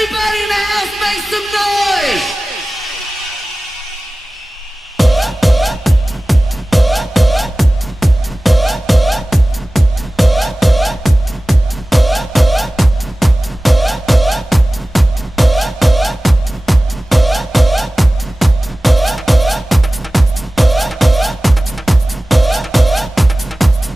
Everybody in the house make some noise!